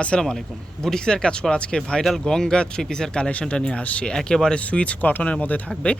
আসসালামু আলাইকুম। বুটিক্সের কাজ করা আজকে ভাইরাল গঙ্গা থ্রি পিসের কালেকশনটা নিয়ে আসছি। একেবারে সুইচ কটনের মধ্যে থাকবে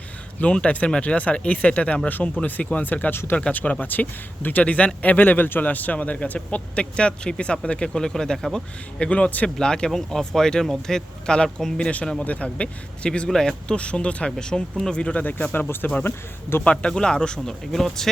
লোন টাইপসের ম্যাটেরিয়ালস আর এই সাইডটাতে আমরা সম্পূর্ণ সিকোয়েন্সের কাজ, সুতার কাজ করা পাচ্ছি। দুইটা ডিজাইন অ্যাভেলেবেল চলে আসছে আমাদের কাছে। প্রত্যেকটা থ্রি পিস আপনাদেরকে খুলে খুলে দেখাবো। এগুলো হচ্ছে ব্ল্যাক এবং অফ হোয়াইটের মধ্যে কালার কম্বিনেশনের মধ্যে থাকবে। থ্রি পিসগুলো এত সুন্দর থাকবে। সম্পূর্ণ ভিডিওটা দেখলে আপনারা বুঝতে পারবেন দোপাট্টাগুলো আরও সুন্দর। এগুলো হচ্ছে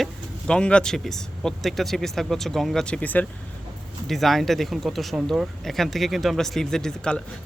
গঙ্গা থ্রি পিস প্রত্যেকটা থ্রি পিস থাকবে হচ্ছে গঙ্গা থ্রি পিসের ডিজাইনটা দেখুন কত সুন্দর। এখান থেকে কিন্তু আমরা স্লিভসের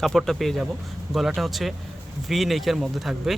কাপড়টা পেয়ে যাব। গলাটা হচ্ছে ভি নেকের মধ্যে থাকবে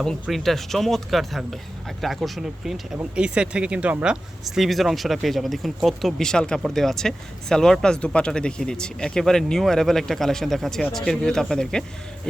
এবং প্রিন্টটা চমৎকার থাকবে। একটা আকর্ষণীয় প্রিন্ট এবং এই সাইড থেকে কিন্তু আমরা স্লিভসের অংশটা পেয়ে যাব। দেখুন কত বিশাল কাপড় দেওয়া আছে। সালোয়ার প্লাস দুপাটাটা দেখিয়ে দিচ্ছি। একেবারে নিউ অ্যারেবেল একটা কালেকশন দেখাচ্ছি আজকের ভিডিওতে আপনাদেরকে।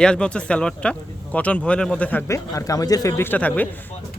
এই আসবে হচ্ছে সালোয়ারটা। কটন ভয়েলের মধ্যে থাকবে আর কামিজের ফেব্রিক্সটা থাকবে,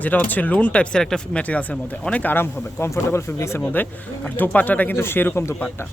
যেটা হচ্ছে লোন টাইপসের একটা ম্যাটেরিয়ালসের মধ্যে। অনেক আরাম হবে কমফোর্টেবল ফেব্রিক্সের মধ্যে। আর দোপাট্টাটা কিন্তু সেরকম দোপাট্টা।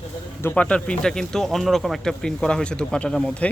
দোপাট্টার প্রিন্টটা কিন্তু অন্যরকম একটা প্রিন্ট করা হয়েছে দোপাট্টাটার মধ্যে।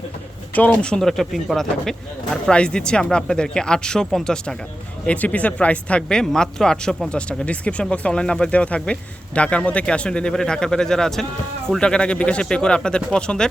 চরম সুন্দর একটা প্রিন্ট করা থাকবে। আর প্রাইস দিচ্ছি আমরা আপনাদেরকে আটশো পঞ্চাশ টাকা। এই থ্রি পিসের প্রাইস থাকবে মাত্র আটশো পঞ্চাশ টাকা। ডিসক্রিপশন বক্সে অনলাইন নাম্বার দেওয়া থাকবে। ঢাকার মধ্যে ক্যাশ অন ডেলিভারি ঢাকার বাইরে যারা আছেন ফুল টাকার আগে বিকাশে পে করে আপনাদের পছন্দের,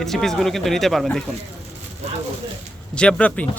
এই থ্রি পিসগুলো কিন্তু নিতে পারবেন। দেখুন। জেব্রা প্রিন্ট,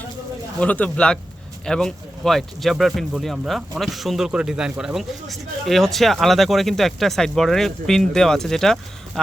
মূলত ব্ল্যাক এবং হোয়াইট, জেব্রা প্রিন্ট বলি আমরা। অনেক সুন্দর করে ডিজাইন করা এবং এ হচ্ছে আলাদা করে কিন্তু একটা সাইড বর্ডারে প্রিন্ট দেওয়া আছে যেটা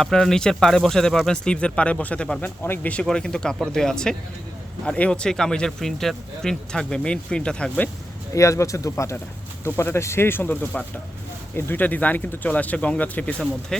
আপনারা নিচের পাড়ে বসাতে পারবেন স্লিভসের পাড়ে বসাতে পারবেন। অনেক বেশি করে কিন্তু কাপড় দেওয়া আছে। আর এ হচ্ছে কামিজের প্রিন্টের প্রিন্ট থাকবে মেইন প্রিন্টটা থাকবে। এই আসবে হচ্ছে দুপাটাটা। দুপাটাটা সেই সুন্দর দুপাটটা। এই দুইটা ডিজাইন কিন্তু চলে আসছে গঙ্গা থ্রি পিসের মধ্যে।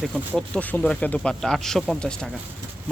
দেখুন কত সুন্দর একটা দুপাট্টা, আটশো পঞ্চাশ টাকা।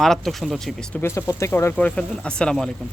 মারাত্মক সুন্দর থ্রি পিস টু পিসটা প্রত্যেকে অর্ডার করে ফেলবেন। আসসালামু আলাইকুম।